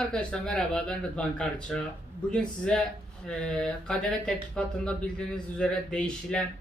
Arkadaşlar merhaba ben Rıdvan Karça. Bugün size e, KDV teklifat bildiğiniz üzere değişilen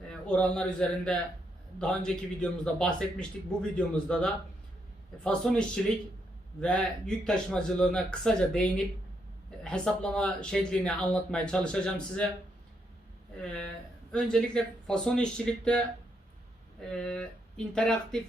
e, oranlar üzerinde daha önceki videomuzda bahsetmiştik. Bu videomuzda da fason işçilik ve yük taşımacılığına kısaca değinip e, hesaplama şeklini anlatmaya çalışacağım size. E, öncelikle fason işçilikte e, interaktif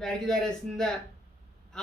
vergi dairesinde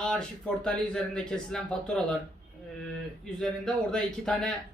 arşiv portali üzerinde kesilen faturalar e, üzerinde orada iki tane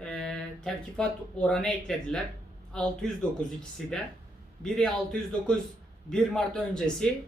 e, tevkifat oranı eklediler. 609 ikisi de. Biri 609 1 Mart öncesi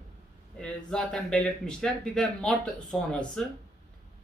e, zaten belirtmişler. Bir de Mart sonrası.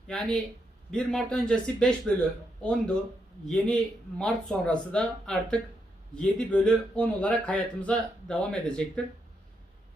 Yani 1 Mart öncesi 5 bölü 10'du. Yeni Mart sonrası da artık 7 bölü 10 olarak hayatımıza devam edecektir.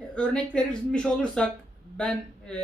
E, Örnek verilmiş olursak ben e,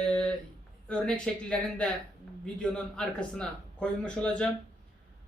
örnek şekillerini de videonun arkasına koymuş olacağım.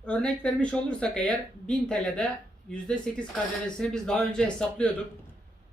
Örnek vermiş olursak eğer 1000 TL'de %8 KDV'sini biz daha önce hesaplıyorduk.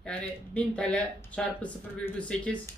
Yani 1000 TL çarpı 0,8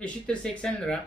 eşittir 80 lira.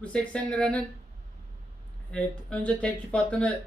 Bu 80 liranın evet, önce tevkifatını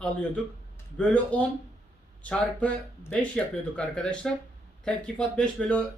alıyorduk. Bölü 10 çarpı 5 yapıyorduk arkadaşlar. Tevkifat 5 bölü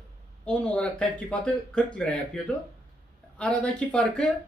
10 olarak tevkifatı 40 lira yapıyordu. Aradaki farkı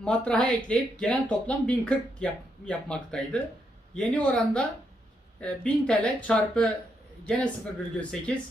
matraha ekleyip genel toplam 1040 yap, yapmaktaydı. Yeni oranda e, 1000 TL çarpı gene 0,8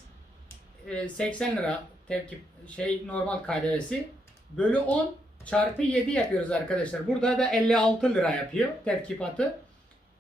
e, 80 lira tevkif şey normal KDV'si bölü 10 çarpı 7 yapıyoruz arkadaşlar. Burada da 56 lira yapıyor tevkifatı.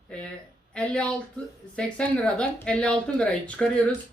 E, 56 80 liradan 56 lirayı çıkarıyoruz.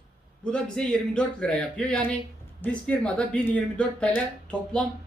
Bu da bize 24 lira yapıyor. Yani biz firmada 1024 TL toplam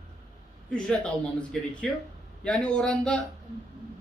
ücret almamız gerekiyor. Yani oranda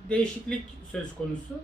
değişiklik söz konusu.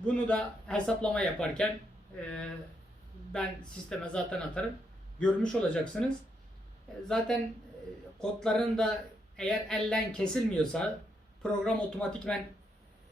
Bunu da hesaplama yaparken e, ben sisteme zaten atarım. Görmüş olacaksınız. E, Zaten e, kodların da eğer elden kesilmiyorsa program otomatikmen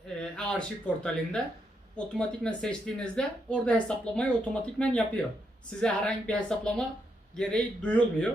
e, arşiv portalinde otomatikmen seçtiğinizde orada hesaplamayı otomatikmen yapıyor. Size herhangi bir hesaplama gereği duyulmuyor.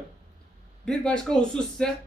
Bir başka husus ise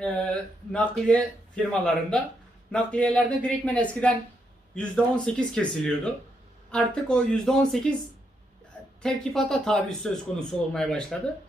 e, nakliye firmalarında nakliyelerde direktmen eskiden %18 kesiliyordu. Artık o %18 tevkifata tabi söz konusu olmaya başladı.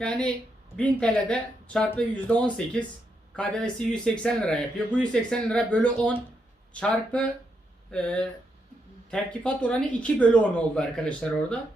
Yani 1000 TL'de çarpı %18 KDV'si 180 lira yapıyor. Bu 180 lira bölü 10 çarpı e, tevkifat oranı 2 bölü 10 oldu arkadaşlar orada.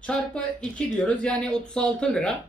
Çarpı 2 diyoruz yani 36 lira.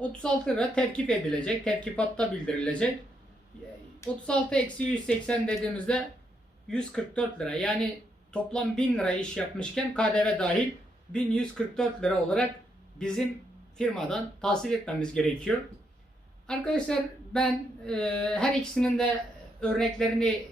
36 lira tevkif edilecek. Tevkifatta bildirilecek. 36 eksi 180 dediğimizde 144 lira. Yani toplam 1000 lira iş yapmışken KDV dahil 1144 lira olarak bizim firmadan tahsil etmemiz gerekiyor. Arkadaşlar ben e, her ikisinin de örneklerini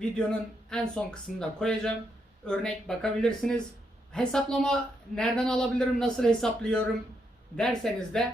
videonun en son kısmında koyacağım. Örnek bakabilirsiniz. Hesaplama nereden alabilirim, nasıl hesaplıyorum derseniz de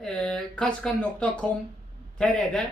e, kaçkan.com.tr'de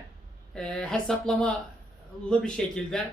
e, hesaplamalı bir şekilde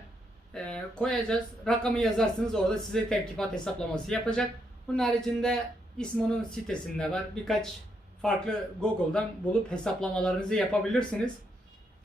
e, koyacağız. Rakamı yazarsınız orada size tevkifat hesaplaması yapacak. Bunun haricinde İSMO'nun sitesinde var. Birkaç farklı Google'dan bulup hesaplamalarınızı yapabilirsiniz.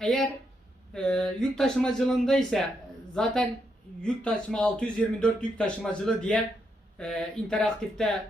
Eğer e, yük taşımacılığında ise zaten yük taşıma 624 yük taşımacılığı diye e, interaktifte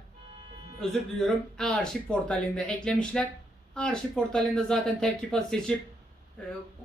özür diliyorum e-arşiv portalinde eklemişler. Arşiv portalinde zaten tevkifat seçip e,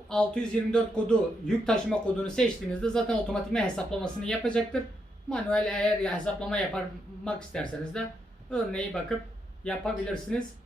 624 kodu yük taşıma kodunu seçtiğinizde zaten otomatikman hesaplamasını yapacaktır. Manuel eğer hesaplama yapmak isterseniz de örneği bakıp yapabilirsiniz.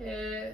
E,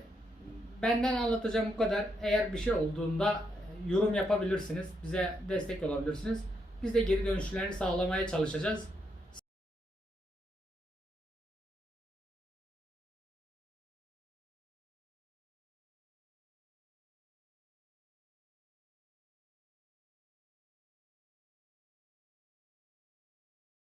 benden anlatacağım bu kadar. Eğer bir şey olduğunda e, yorum yapabilirsiniz. Bize destek olabilirsiniz. Biz de geri dönüşlerini sağlamaya çalışacağız.